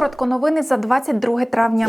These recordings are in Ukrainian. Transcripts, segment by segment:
Коротко новини за 22 травня.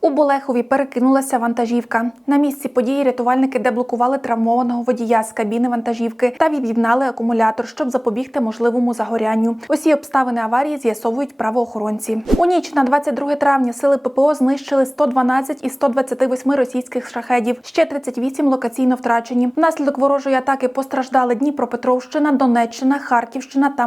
У Болехові перекинулася вантажівка. На місці події рятувальники деблокували травмованого водія з кабіни вантажівки та від'єднали акумулятор, щоб запобігти можливому загорянню. Усі обставини аварії з'ясовують правоохоронці. У ніч на 22 травня сили ППО знищили 112 із 128 російських шахедів. Ще 38 локаційно втрачені. Внаслідок ворожої атаки постраждали Дніпропетровщина, Донеччина, Харківщина та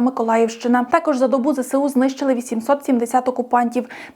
Миколаївщина. Також за добу ЗСУ знищили 870 окупантів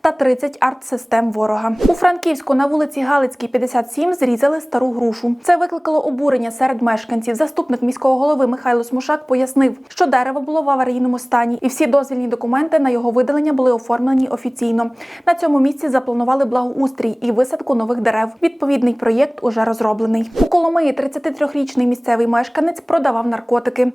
та 30 артсистем ворога. У Франківську на вулиці Галицькій, 57, зрізали стару грушу. Це викликало обурення серед мешканців. Заступник міського голови Михайло Смушак пояснив, що дерево було в аварійному стані, і всі дозвільні документи на його видалення були оформлені офіційно. На цьому місці запланували благоустрій і висадку нових дерев. Відповідний проєкт уже розроблений. У Коломиї 33-річний місцевий мешканець продавав наркотики,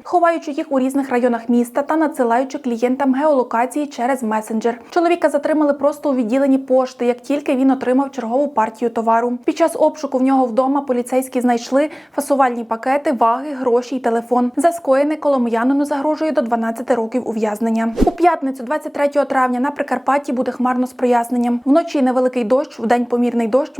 ховаючи їх у різних районах міста та надсилаючи клієнтам геолокації через месенджер. Чоловіка затримали просто у відділенні пошти, як тільки він отримав чергову партію товару. Під час обшуку в нього вдома поліцейські знайшли фасувальні пакети, ваги, гроші й телефон. За скоєне коломиянину загрожує до 12 років ув'язнення. У п'ятницю, 23 травня, на Прикарпатті буде хмарно з проясненням. Вночі невеликий дощ, вдень помірний дощ,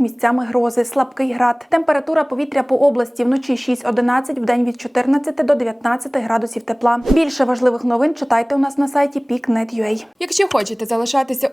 місцями грози, слабкий град. Температура повітря по області вночі 6-11, вдень від 14 до 19 градусів тепла. Більше важливих новин читайте у нас на сайті peaknet.ua. Якщо хочете залишатися